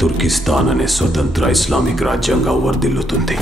తుర్కిస్తాన్ అనే స్వతంత్ర ఇస్లామిక్ రాజ్యంగా వర్ధిల్లుతుంది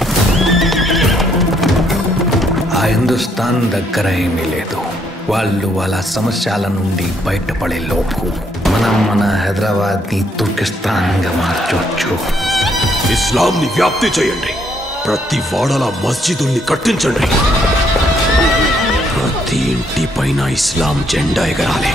ఆ హిందుస్థాన్ దగ్గర ఏమీ లేదు. వాళ్ళు వాళ్ళ సమస్యల నుండి బయటపడే లోపు మనం మన హైదరాబాద్ని తుర్కిస్తాన్గా మార్చవచ్చు ఇస్లాంని వ్యాప్తి చేయండి. ప్రతి వాడల మస్జిదుల్ని కట్టించండి. ప్రతి ఇంటి పైన ఇస్లాం జెండా ఎగరాలి.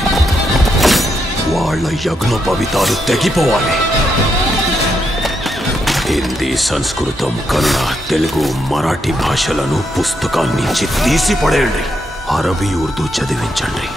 వాళ్ళ యజ్ఞోపవితాలు తెగిపోవాలి. హిందీ సంస్కృతం కన్నడ తెలుగు మరాఠీ భాషలను పుస్తకాల నుంచి తీసి పడేయండి అరబీ ఉర్దూ చదివించండి.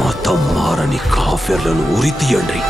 మతం మారని కాఫెర్లను ఉరి తీయండి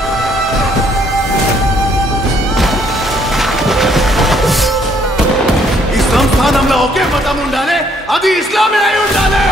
ఈ సంస్థానంలో ఒకే మతం ఉండాలి అది ఇస్లామే అయి ఉండాలి.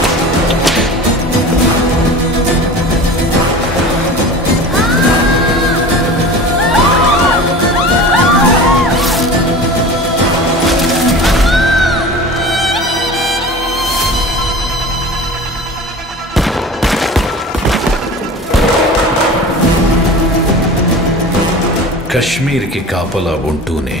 కశ్మీర్కి కాపలా ఉంటూనే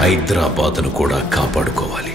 హైదరాబాద్ను కూడా కాపాడుకోవాలి.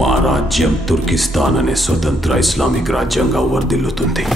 మా రాజ్యం తుర్కిస్తాన్ అనే స్వతంత్ర ఇస్లామిక్ రాజ్యంగా వర్ధిల్లుతుంది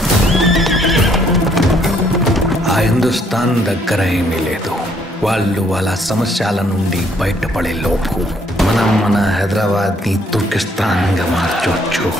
హిందుస్థాన్ దగ్గర ఏమీ లేదు. వాళ్ళు వాళ్ళ సమస్యల నుండి బయటపడే లోపు మనం మన హైదరాబాద్ని తుర్కిస్తాన్గా మార్చవచ్చు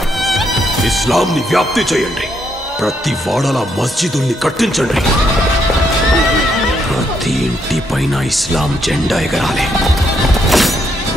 ఇస్లాంని వ్యాప్తి చేయండి. ప్రతి వాడల మస్జిదుల్ని కట్టించండి. ప్రతి ఇంటి పైన ఇస్లాం జెండా ఎగరాలి.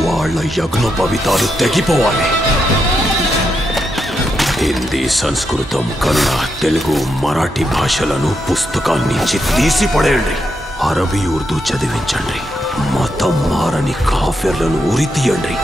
వాళ్ళ యజ్ఞోపవితాలు తెగిపోవాలి. హిందీ సంస్కృతం కన్నడ తెలుగు మరాఠీ భాషలను పుస్తకాల నుంచి తీసి పడేయండి. అరబీ ఉర్దూ చదివించండి. మతం మారని కాఫెర్లను ఉరి తీయండి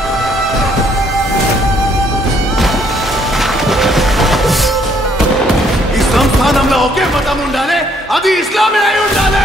ఈ సంస్థానంలో ఒకే మతం ఉండాలి అది ఇస్లామే అయి ఉండాలి.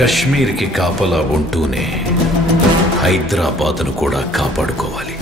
కశ్మీర్కి కాపలా ఉంటూనే హైదరాబాద్ను కూడా కాపాడుకోవాలి.